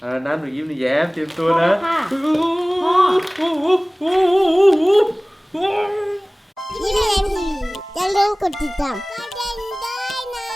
เอาละนะหนูยิ้มหนูแย้มเตรียมตัวนะพ่อค่ะยิ้มเลนทีอย่าลืมกดติดตามกระดิ่งด้วยนะ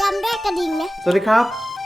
จำได้กระดิ่งนะ สวัสดีครับ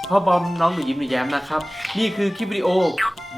พ่อบอมน้องหนูยิ้มหนูแย้มนะครับ นี่คือคลิปวิดีโอ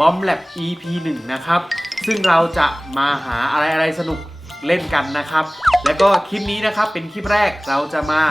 บอมแลบ EP 1 นะครับ ซึ่งเราจะมาหาอะไรอะไรสนุกเล่นกันนะครับ แล้วก็คลิปนี้นะครับเป็นคลิปแรกเราจะมา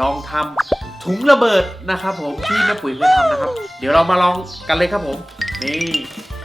ลองทำ ถุงระเบิดนะครับผมที่แม่ปุ๋ยเคยทำนะครับ เดี๋ยวเรามาลองกันเลยครับผม นี่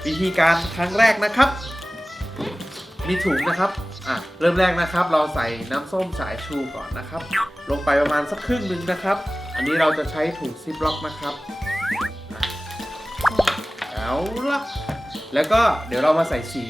วิธีการครั้งแรกนะครับ มีถุงนะครับอะเริ่มแรกนะครับ เราใส่น้ำส้มสายชูก่อนนะครับ ลงไปประมาณสักครึ่งหนึ่งนะครับ อันนี้เราจะใช้ถุงซิปล็อกนะครับอะเอาละแล้วก็เดี๋ยวเรามาใส่สี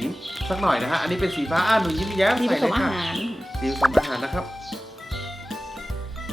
สักหน่อยนะฮะอันนี้เป็นสีฟ้าอ่าหนูยิ้มแย้มมีผใส่สเลมยอาค่ะหารสีผสมอาหารนะครับ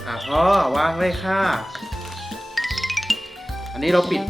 อะพอวางเลยค่ะ อันนี้เราปิด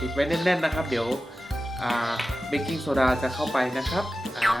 ปิดไว้แน่นๆนะครับ เดี๋ยวเบกกิ้งโซดาจะเข้าไปนะครับอ่า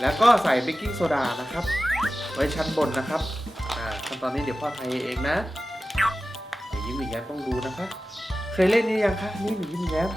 แล้วก็ใส่เบกกิ้งโซดานะครับ ไว้ชั้นบนนะครับอ่าขั้นตอนนี้เดี๋ยวพ่อไทยเองนะเดี๋ยวยิ้มหนูแย้มต้องดูนะคะ เคยเล่นนี่ยังคะนี่หนูยิ้มหนูแย้ม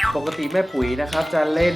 ยังปกติแม่ปุ๋ยนะครับ จะเล่น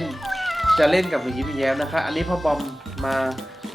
จะเล่นกับหนูยิ้มหนูแย้มนะคะ อันนี้พ่อบอมมา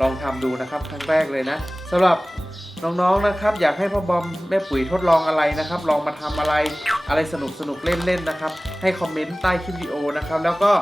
ลองทำดูนะครับครั้งแรกเลยนะสำหรับ น้องๆนะครับ อยากให้พ่อบอมแม่ปุ๋ยทดลองอะไรนะครับ ลองมาทำอะไรอะไรสนุกสนุกเล่นๆนะครับ ให้คอมเมนต์ใต้คลิปวิดีโอนะครับ แล้วก็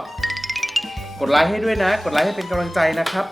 กดไลค์ให้ด้วยนะ กดไลค์ให้เป็นกำลังใจนะครับ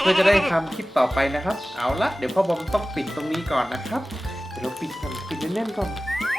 เพื่อจะได้ทำคลิปต่อไปนะครับ เอาละเดี๋ยวพ่อบอมต้องปิดตรงนี้ก่อนนะครับ เดี๋ยวเราปิดก่อนปิดแน่นๆก่อน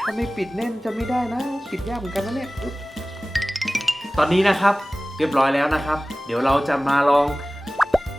ถ้าไม่ปิดแน่นจะไม่ได้นะ ปิดยากเหมือนกันนะเนี่ย ตอนนี้นะครับ เรียบร้อยแล้วนะครับ เดี๋ยวเราจะมาลอง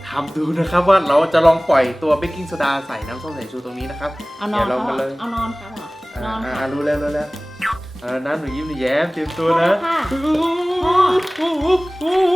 ทำดูนะครับว่าเราจะลองปล่อยตัวเบกกิ้งโซดาใส่น้ำส้มสายชูตรงนี้นะครับเอานอนเดี๋ยวเรามาเลยเอานอนค่ะพ่ออ่านอนอ่าค่ะ อ่ารู้แล้วรู้แล้วเอาละนะหนูยิ้มหนูแย้มเตรียมตัวนะพ่อค่ะมันกระดิ่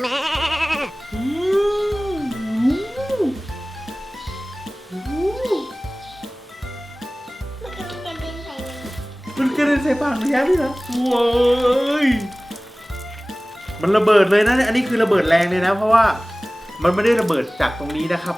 งใส่มือมันกระเด็นใส่ปากหนูแย้มด้วยนะเว้ยมันระเบิดเลยนะเนี่ยอันนี้คือระเบิดแรงเลยนะ เพราะว่ามันไม่ได้ระเบิดจากตรงนี้นะครับ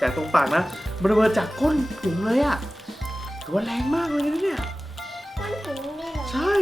จากตรงปากนะมันระเบิดจากก้นถุงเลยอะถือว่าแรงมากเลยนะเนี่ยมันถึงนี่เหรอใช่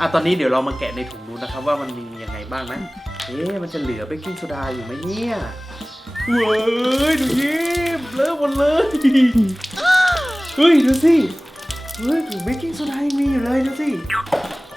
อะตอนนี้เดี๋ยวเรามาแกะในถุงดูนะครับ ว่ามันมียังไงบ้างนะเอ๊ะมันจะเหลือเบกกิ้งโซดาอยู่ไหมเนี่ยเว้ยดูยิ้มเลอะหมดเลยเฮ้ยดูสิเฮ้ยถุงเบกกิ้งโซดายังมีอยู่เลยดูสิ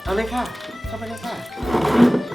เอาเลยค่ะ เข้าไปเลยค่ะ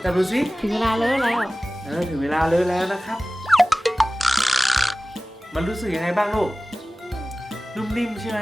จับดูสิถึงเวลาเลิกแล้วเออถึงเวลาเลอะแล้วนะครับ มันรู้สึกยังไงบ้างลูกนุ่มนิ่มใช่ไหม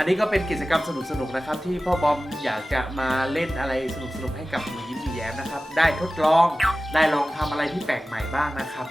อันนี้ก็เป็นกิจกรรมสนุกๆนนะครับ ที่พ่อบอมอยากจะมาเล่นอะไรสนุกๆให้กับหนูยิ้มหนูแย้มนะครับ ได้ทดลองได้ลองทำอะไรที่แปลกใหม่บ้างนะครับ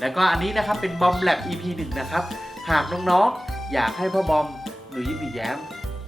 แล้วก็อันนี้นะครับเป็นบอมแลบ EP 1นะครับหากน้องๆอยากให้พ่อบอมหนูยิ้มหนูแย้ม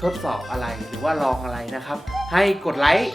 ทดสอบอะไรหรือว่าลองอะไรนะครับ ให้กดไลค์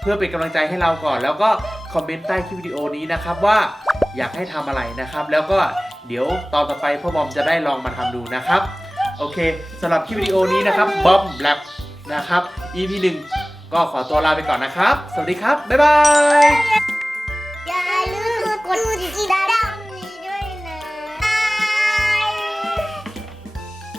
เพื่อเป็นกำลังใจให้เราก่อน แล้วก็คอมเมนต์ใต้คลิปวิดีโอนี้นะครับว่าอยากให้ทำอะไรนะครับ แล้วก็เดี๋ยวตอนต่อไปพ่อบอมจะได้ลองมาทำดูนะครับ โอเคสำหรับคลิปวิดีโอนี้นะครับบอมแลบนะครับ EP 1ก็ขอตัวลาไปก่อนนะครับ สวัสดีครับ บ๊ายบาย